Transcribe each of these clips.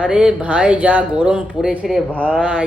আরে ভাই যা গরম পড়েছে রে ভাই।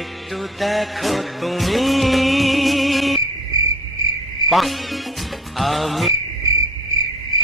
একটু দেখো তুমি।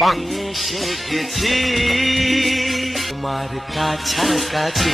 আমি এসে গেছি তোমার কাছাকাছি।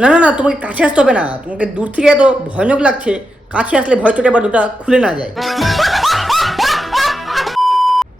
না না না তোমাকে কাছে আসতে হবে না। তোমাকে দূর থেকে এত ভয়ানক লাগছে। কাছে আসলে ভয় চোটে বা দুটা খুলে না যায়।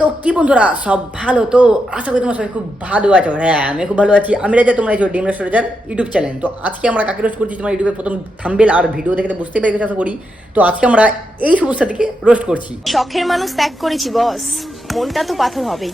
তো কি বন্ধুরা সব ভালো তো? আশা করি তোমার সবাই খুব ভালো আছো। হ্যাঁ আমি খুব ভালো আছি। আমি রাজা তোমরা ডিম রেস্টোরেজার ইউটিউব চ্যানেল তো আজকে আমরা কাকে রোস্ট করছি তোমার ইউটিউবে প্রথম থাম্বেল আর ভিডিও দেখে তো বুঝতেই পেরে গেছো আশা করি। তো আজকে আমরা এই সমস্যা থেকে রোস্ট করছি। শখের মানুষ ত্যাগ করেছি বস মনটা তো পাথর হবেই।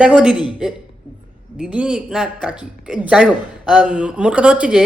দেখো দিদি দিদি না কাকি যাই হোক মোট কথা হচ্ছে যে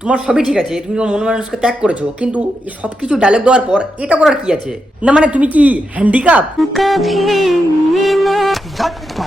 তোমার সবই ঠিক আছে তুমি তোমার মন মানুষকে ত্যাগ করেছ কিন্তু সব কিছু ডায়লগ দেওয়ার পর এটা করার কি আছে? না মানে তুমি কি হ্যান্ডিক্যাপ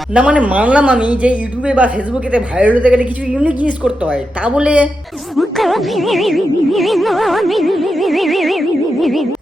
না মানে মানলাম আমি যে ইউটিউবে বা ফেসবুকে ভাইরাল হতে গেলে কিছু ইউনিক জিনিস করতে হয় তা বলে?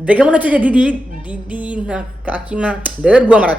দেখে মনে হচ্ছে যে দিদি দিদি না কাকিমা দেবের গুয়া মারা।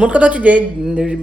মোট কথা হচ্ছে যে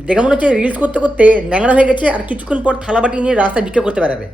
দেখে মনে হচ্ছে রিলস করতে করতে ন্যাংরা হয়ে গেছে আর কিছুক্ষণ পর থালা বাটি নিয়ে রাস্তায় বিক্রি করতে পারবে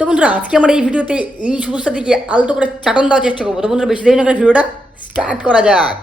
তো বন্ধুরা, আজকে আমার এই ভিডিওতে এই সমস্যা দিকে আলতো করে চাটন দেওয়ার চেষ্টা করব। তো বন্ধুরা, বেশি দেরি না করে ভিডিওটা স্টার্ট করা যাক।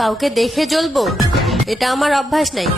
কাউকে দেখে জ্বলবো? এটা আমার অভ্যাস নাই।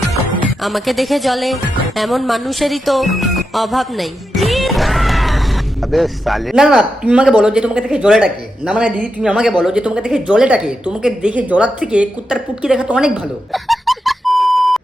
আমাকে দেখে জ্বলে। এমন মানুষেরই তো অভাব নাই। না না না তুমি আমাকে বলো যে তোমাকে দেখে জলে ডাকে না মানে দিদি তুমি আমাকে বলো যে তোমাকে দেখে জলে ডাকে তোমাকে দেখে জলার থেকে কুত্তার পুটকি দেখা তো অনেক ভালো।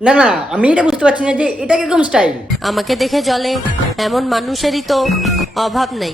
না না আমি এটা বুঝতে পারছি না যে এটা কীরকম স্টাইল। আমাকে দেখে জ্বলে এমন মানুষেরই তো অভাব নাই।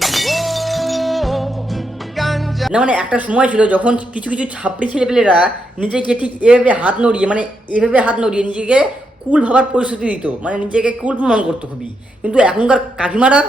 না মানে একটা সময় ছিল যখন কিছু কিছু ছাপড়ি ছেলেপেলেরা নিজেকে ঠিক এভাবে হাত নড়িয়ে মানে এভাবে হাত নড়িয়ে নিজেকে কুল ভাবার পরিস্থিতি দিত। মানে নিজেকে কুল প্রমাণ করতো খুবই। কিন্তু এখনকার কাকিমারা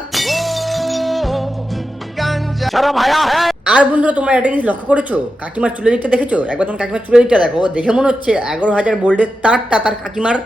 আর বন্ধুরা তোমরা একটা জিনিস লক্ষ্য করেছ? কাকিমার চুলের দিকটা দেখেছ? একবার তোমার কাকিমার চুলের দিকটা দেখো। দেখে মনে হচ্ছে এগারো হাজার বোল্ডের তারটা তার কাকিমার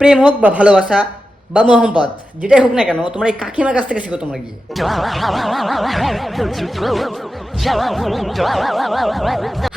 প্রেম হোক বা ভালোবাসা বা মোহাম্মত যেটাই হোক না কেন, তোমরা এই কাকিমার কাছ থেকে শিখো তোমরা গিয়ে।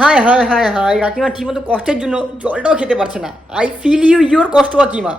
হাই হাই হাই হাই কাকিমা ঠিকমতো কষ্টের জন্য জলটাও খেতে পারছে না। আই ফিল ইউ ইউর কষ্ট কাকিমা।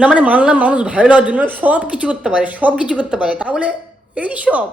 না মানে মানলাম মানুষ ভাইরাল হওয়ার জন্য সব কিছু করতে পারে সব কিছু করতে পারে। তাহলে এই সব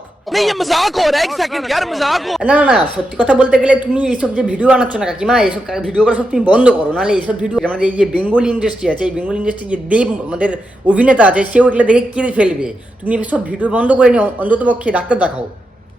না না না সত্যি কথা বলতে গেলে তুমি এইসব যে ভিডিও বানাচ্ছ না কাকিমা এইসব ভিডিও করা সব তুমি বন্ধ করো নাহলে এইসব ভিডিও আমাদের এই যে বেঙ্গল ইন্ডাস্ট্রি আছে এই বেঙ্গল ইন্ডাস্ট্রি যে দেব আমাদের অভিনেতা আছে সেও এগুলো দেখে কেঁদে ফেলবে তুমি সব ভিডিও বন্ধ করে নিও অন্তত পক্ষে ডাক্তার দেখাও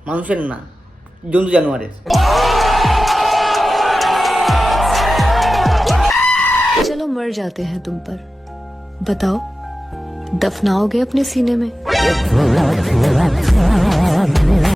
মানুষের না জন্তু জানোয়ারের चलो मर जाते हैं तुम पर बताओ दफनाओगे अपने सीने में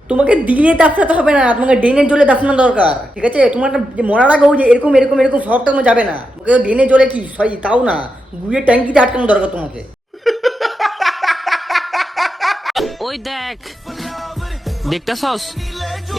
তোমাকে দিয়ে দাফনাতে হবে না তোমাকে ড্রেনের জলে দাফনানো দরকার ঠিক আছে তোমার না যে মরার আগেও যে এরকম এরকম এরকম সব তোমার যাবে না তোমাকে ড্রেনের জলে কি সরি তাও না গুয়ে ট্যাঙ্কিতে আটকানো দরকার তোমাকে ওই দেখ দেখতাছস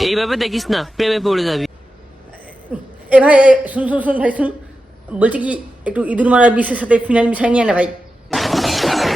এইভাবে দেখিস না প্রেমে পড়ে যাবি এ ভাই এ, শুন শুন শুন ভাই শুন বলছি কি একটু ইঁদুর মারার বিষের সাথে ফিনাইল মিশাই নিয়ে না ভাই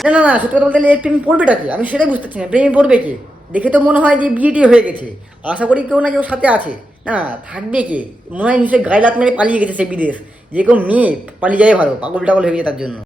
না না না, সত্যি কথা বলতে গেলে প্রেমে পড়বেটা কি? আমি সেটাই বুঝতে পারছি না, প্রেমে পড়বে কি? দেখে তো মনে হয় যে বিয়েটি হয়ে গেছে। আশা করি কেউ না কেউ সাথে আছে। না থাকবে কে? মনে হয় নিশ্চয়ই গায়ে লাত মেরে পালিয়ে গেছে সে বিদেশ। যে কেউ মেয়ে, পালিয়ে যায় ভালো, পাগল টাগল হয়ে গেছে তার জন্য।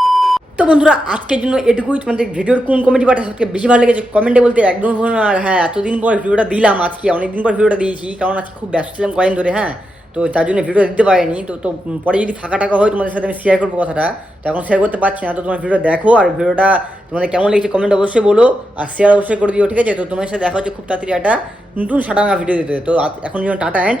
বন্ধুরা, আজকের জন্য এটুকুই। তোমাদের ভিডিওর কোন কমেডি পার্টটা সবথেকে বেশি ভালো লেগেছে কমেন্টে বলতে একদম। আর হ্যাঁ এতদিন পর ভিডিওটা দিলাম আজকে, অনেকদিন পর ভিডিওটা দিয়েছি, কারণ আজকে খুব ব্যস্ত ছিলাম কয়েন ধরে হ্যাঁ। তো তার জন্য ভিডিও দিতে পারিনি। তো তো পরে যদি ফাঁকা টাকা হয়, তোমাদের সাথে আমি শেয়ার করব কথাটা। তো এখন শেয়ার করতে পারছি না, তো তোমার ভিডিও দেখো। আর ভিডিওটা তোমাদের কেমন লেগেছে কমেন্ট অবশ্যই বলো। আর শেয়ার অবশ্যই করে দিও, ঠিক আছে? তো তোমার সাথে দেখা হচ্ছে খুব তাড়াতাড়ি একটা নতুন সাটাঙ্গা ভিডিও দিতে। তো এখন জন্য টাটা অ্যান্ড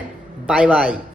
বাই বাই